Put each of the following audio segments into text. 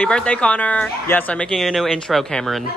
Happy birthday, Connor. Yes, I'm making a new intro, Cameron.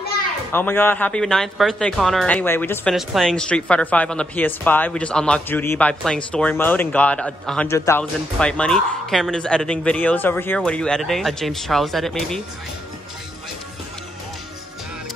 Oh my god, happy ninth birthday, Connor. Anyway, we just finished playing Street Fighter 5 on the PS5. We just unlocked Judy by playing story mode and got a 100,000 fight money. Cameron is editing videos over here. What are you editing? A James Charles edit, maybe?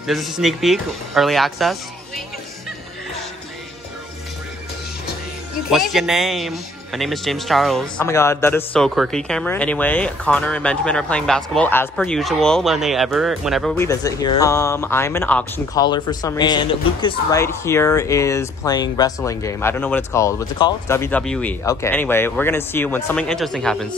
This is a sneak peek, early access. What's your name? My name is James Charles. Oh my god, that is so quirky, Cameron. Anyway, Connor and Benjamin are playing basketball as per usual when they ever whenever we visit here. Um, I'm an auction caller for some reason. And Lucas right here is playing wrestling game. I don't know what it's called. What's it called? WWE. Okay. Anyway, we're gonna see when something interesting happens.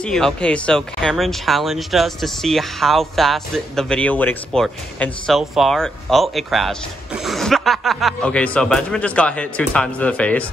See you. Okay, so Cameron challenged us to see how fast the, the video would explore. And so far, oh, it crashed. okay, so Benjamin just got hit two times in the face.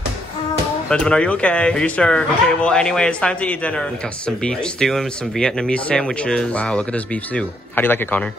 Benjamin, are you okay? Are you sure? Okay, well, anyway, it's time to eat dinner. We got some beef stew and some Vietnamese sandwiches. Wow, look at this beef stew. How do you like it, Connor?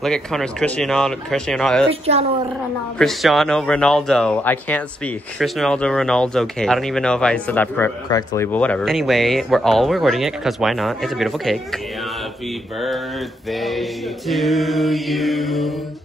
Look at Connor's Cristiano, Cristiano, uh, Cristiano Ronaldo. Cristiano Ronaldo. I can't speak. Cristiano Ronaldo cake. I don't even know if I said that cor- correctly, but whatever. Anyway, we're all recording it because why not? It's a beautiful cake. Happy birthday to you.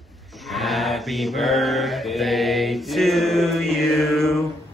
Happy birthday to you.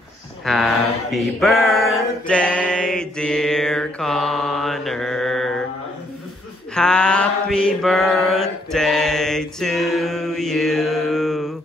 Happy birthday, dear Connor. Happy birthday to you.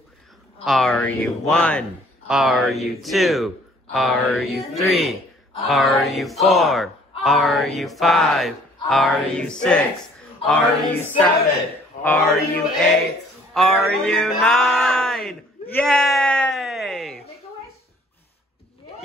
Are you one? Are you two? Are you three? Are you four? Are you five? Are you six? Are you seven? Are you eight? Are you nine? Yay!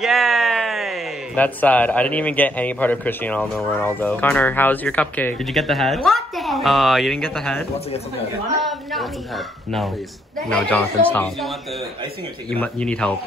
Yay! That's sad. I didn't even get any part of Cristiano Ronaldo. Connor, how's your cupcake? Did you get the head? What the heck? Oh, you didn't get the head? Wants to get some head. Um, not me. No. Please. No, Jonathan, stop. You want the icing or take You, mu- you need help.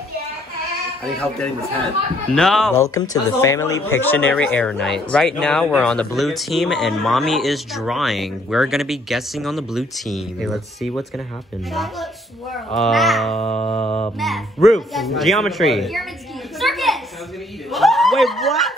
I need help getting this head. No! Welcome to the Family Pictionary Air Night. Right now, we're on the blue team, and Mommy is drawing. We're gonna be guessing on the blue team. Okay, let's see what's gonna happen. Chocolate swirl. Um, Math. roof, geometry. Pyramid scheme. Circus. I was gonna eat it. Wait, what?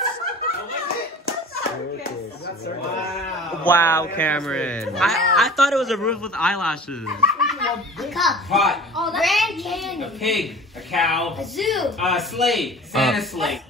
Wow. Wow, Cameron. I, I thought it was a roof with eyelashes. Cup. Pot. Oh, Grand A pig. A cow. A zoo. A sleigh. Santa Uh. sleigh.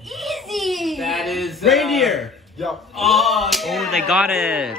Easy. That is uh, Reindeer. Yep. Oh, yeah. Oh, they got it.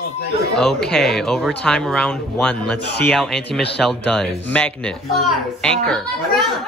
Oh, thank you. Okay, overtime round one. Let's see how Auntie Michelle does. Magnet. Anchor.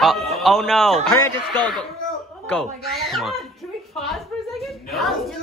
Oh, oh no. Hurry up, just go. Go. Go. Oh Come on. Can we pause for a second? No.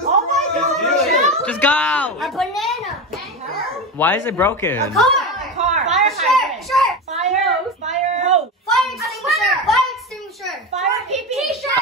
Oh my Let's do god. Just go. A banana. Why is it broken? A car. Car. Fire Fire shirt. hydrant. Shirt. Fire hose. Fire hose. Fire extinguisher. Fire extinguisher.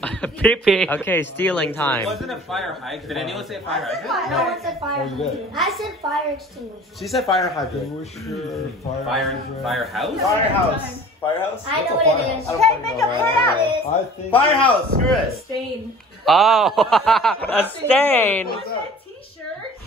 Fire T-shirt. Pee pee. Okay, stealing time. Wasn't a fire hydrant. Did anyone say fire hydrant? No one said fire. Oh, that. I said fire extinguisher. She said fire hydrant. Fire, firehouse? Firehouse. Firehouse? I know what it is. firehouse? I don't Okay, make know a what put that out. is. It Firehouse. Screw it. Stain. Oh, a stain.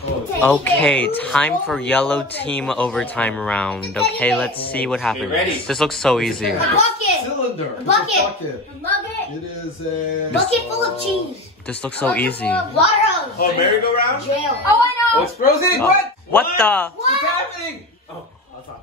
T-shirt. is. Okay, time for yellow team overtime round. Okay, let's see what happens. This looks so easy. A bucket. Cylinder. It's a Bucket. bucket. A bucket. It is a. Bucket full of cheese. This looks so easy. Water hose. Oh, merry-go-round? Jail. Oh, I Oh, know. it's frozen? What? What the? What's happening? Oh,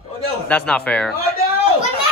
oh no. That's not fair. Oh no! Banana.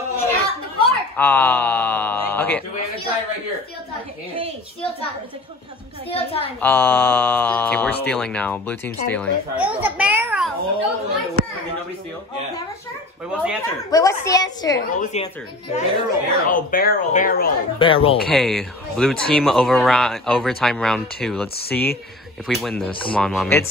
Oh Yeah, the fork. Ah. okay. no! Wait, I'm gonna try it right here. Steal time. Can't. Steal time. It's like some kind of Steal time. Uh. Okay, we're stealing now. Blue team's stealing. It was a barrel. Oh. my Did nobody steal? Yeah. Wait, what's the answer? Wait, what's the answer? What was the answer? Barrel. Oh, barrel. Barrel. Barrel. Okay, blue team over round, overtime round two. Let's see if we win this. Come on, mommy. It's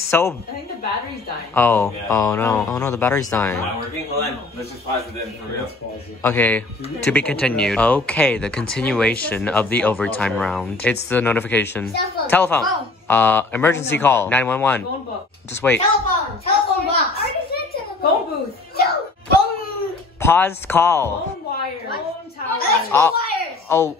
so. I think the battery's dying. Oh. Yeah. Oh no. Oh no, the battery's dying. Not working? Hold on. Let's just pause it then, for real. Okay, to be continued. Okay, the continuation of the overtime round. It's the notification. Cell phone. Telephone. Phone. Uh, emergency call. 911. Phone book. Just wait. Telephone. Telephone box. I already said telephone. Phone booth. Tel- Phone. Pause call. Phone wire. Phone tower. Electrical Uh, wires. Oh,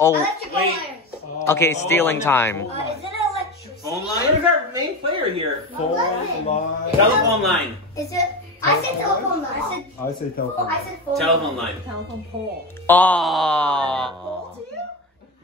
oh. Electrical wires. Okay, stealing time. Uh, is it electric? Phone line? Where's our main player here? Phone line. Telephone line. Is it? I said telephone line. I said. I say Oh, telephone. I said phone. Telephone line. Telephone pole. Oh.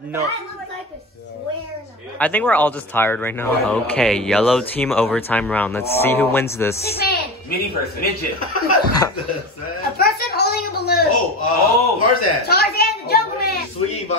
No. That looks like a square. I think we're all just tired right now. Okay, yellow team overtime round. Let's see who wins Big this. man. Mini person. Midget. A person holding a balloon. Oh, uh, Oh. Tarzan.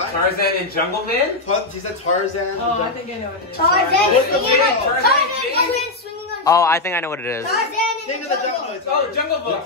Tarzan the Jungle Man. Tarzan and Jungle Man? Tar- She said Tarzan. Oh, I think I know what it is. Tarzan What's the swinging video? on Tarzan Tarzan Jane? Tarzan swinging on. Oh, I think I know what it is. Tarzan King in of the the jungle. Jungle. Oh, Jungle Book.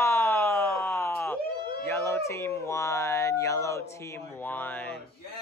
Ah! Yellow team won. Yellow team won. Yes.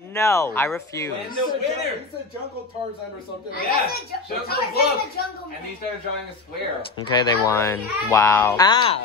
No, I refuse. And the winner. He said Jungle Tarzan or something. I Yeah, said Jungle Tarzan Book. the Jungle Man. And he started drawing a square. Okay, they won. Wow. Ah!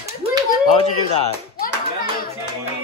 Why would you do that? Yellow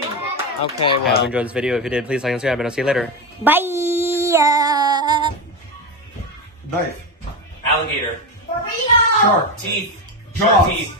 team. Okay, well. I hope you enjoyed this video. If you did, please like and subscribe, and I'll see you later. Bye. Knife. Alligator. Burrito. Shark. Teeth. Jaws. Shark teeth.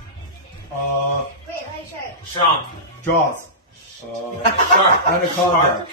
Uh, Wait, let me show. Shrimp. Jaws. Uh, Shark. Anaconda. Shark.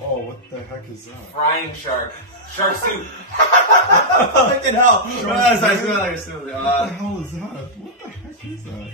Oh, what the heck is that? Frying shark. Shark soup. Fucking hell. Yes, I what the hell is that? What the heck is that?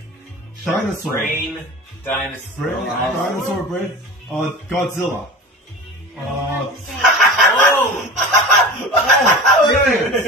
Dinosaur. Brain. Dinosaur. Brain, oh. dinosaur brain. Uh, Godzilla. Uh, oh! oh! Aliens!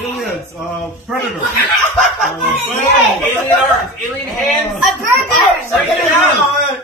Aliens! Uh, Predator! Uh, Alien arms! Alien hands! Uh, a burger! Break it down!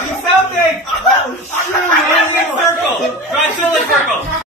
Do something! Oh, shoot! Alien circle! Godzilla circle!